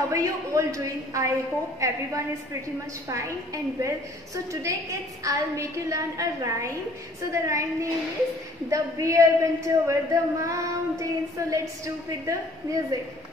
how are you all doing? I hope everyone is pretty much fine and well. So today kids, I'll make you learn a rhyme. So the rhyme name is The Bear Went Over the Mountain. So let's do with the music.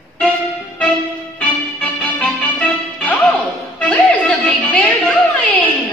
Oh, where is the big bear going?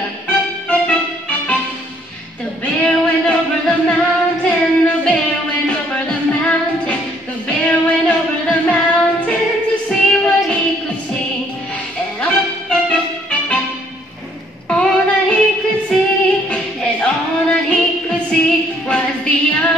The bear went over the mountain, the bear went over the mountain, the bear went over the mountain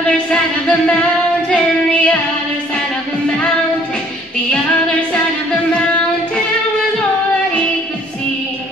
other side of the mountain, the other side of the mountain, the other side of the mountain was all that he could see.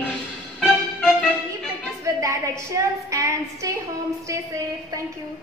Keep the with directions and stay home, stay safe. Thank you.